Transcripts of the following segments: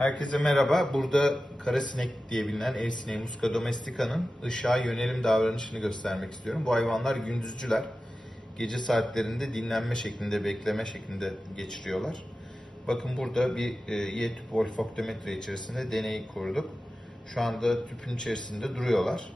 Herkese merhaba. Burada kara sinek diye bilinen ev sineği Musca domestica'nın ışığa yönelim davranışını göstermek istiyorum. Bu hayvanlar gündüzcüler. Gece saatlerinde dinlenme şeklinde, bekleme şeklinde geçiriyorlar. Bakın burada bir e, Y tüp olfaktometre içerisinde deney kurduk. Şu anda tüpün içerisinde duruyorlar.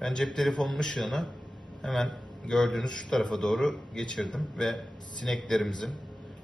Ben cep telefonum ışığını hemen gördüğünüz şu tarafa doğru geçirdim ve sineklerimizin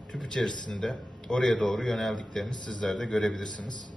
tüp içerisinde oraya doğru yöneldiklerini sizler de görebilirsiniz.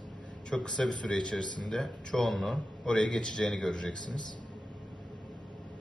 Çok kısa bir süre içerisinde çoğunluğun oraya geçeceğini göreceksiniz.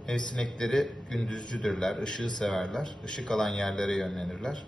Ev sinekleri gündüzcüdürler, ışığı severler, ışık alan yerlere yönlenirler.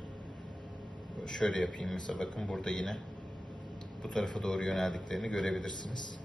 Şöyle yapayım mesela bakın burada yine bu tarafa doğru yöneldiklerini görebilirsiniz.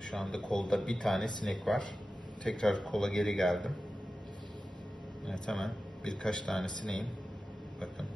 Şu anda kolda bir tane sinek var. Tekrar kola geri geldim. Evet hemen birkaç tane sineğin bakın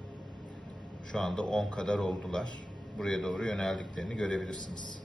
şu anda 10 kadar oldular. Buraya doğru yöneldiklerini görebilirsiniz.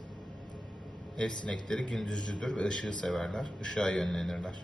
Ev sinekleri gündüzcüdür ve ışığı severler. Işığa yönlenirler.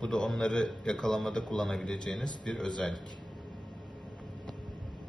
Bu da onları yakalamada kullanabileceğiniz bir özellik.